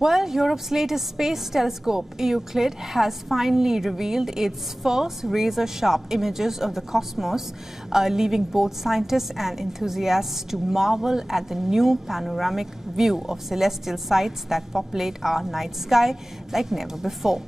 Well, Europe's latest space telescope, Euclid, has finally revealed its first razor sharp images of the cosmos, uh, leaving both scientists and enthusiasts to marvel at the new panoramic view of celestial sights that populate our night sky like never before.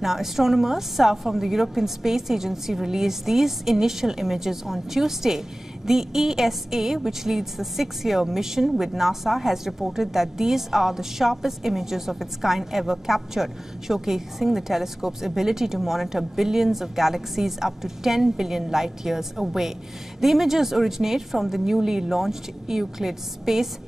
Now, astronomers uh, from the European Space Agency released these initial images on Tuesday. The ESA, which leads the six-year mission with NASA, has reported that these are the sharpest images of its kind ever captured, showcasing the telescope's ability to monitor billions of galaxies up to 10 billion light years away. The images originate from the newly launched Euclid Space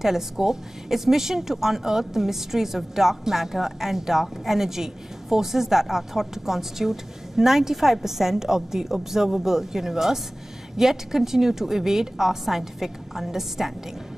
Telescope, its mission to unearth the mysteries of dark matter and dark energy, forces that are thought to constitute 95% of the observable universe yet continue to evade our scientific understanding.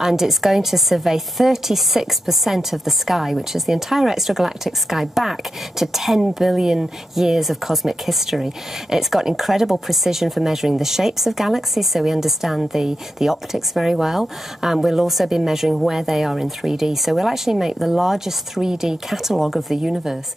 And it's going to survey 36% of the sky, which is the entire extragalactic sky, back to 10 billion years of cosmic history. It's got incredible precision for measuring the shapes of galaxies, so we understand the, the optics very well. Um, we'll also be measuring where they are in 3D, so we'll actually make the largest 3D catalogue of the universe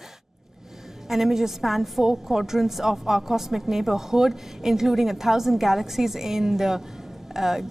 and images span four quadrants of our cosmic neighborhood, including a thousand galaxies in the uh,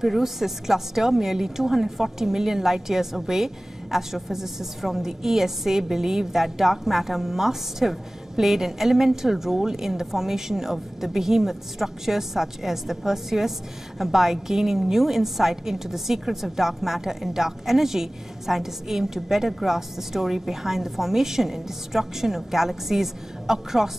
Perseus cluster, merely 240 million light years away. Astrophysicists from the ESA believe that dark matter must have played an elemental role in the formation of the behemoth structures such as the Perseus. By gaining new insight into the secrets of dark matter and dark energy, scientists aim to better grasp the story behind the formation and destruction of galaxies across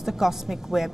the cosmic web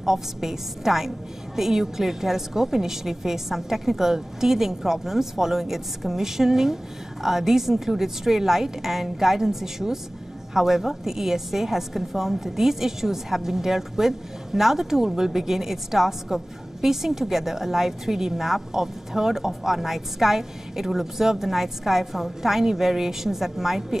of space-time. The Euclid telescope initially faced some technical teething problems following its commissioning. Uh, these included stray light and guidance issues. However, the ESA has confirmed that these issues have been dealt with. Now the tool will begin its task of piecing together a live 3D map of the third of our night sky. It will observe the night sky from tiny variations that might be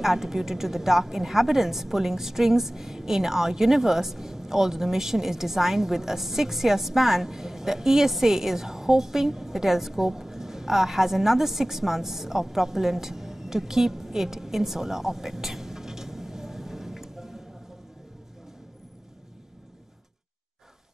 attributed to the dark inhabitants pulling strings in our universe. Although the mission is designed with a six-year span, the ESA is hoping the telescope uh, has another six months of propellant to keep it in solar orbit.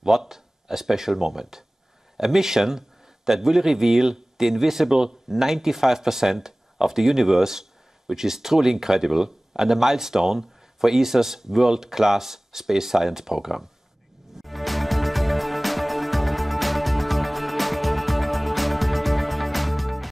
What a special moment. A mission that will reveal the invisible 95% of the universe, which is truly incredible, and a milestone for ESA's world-class space science program.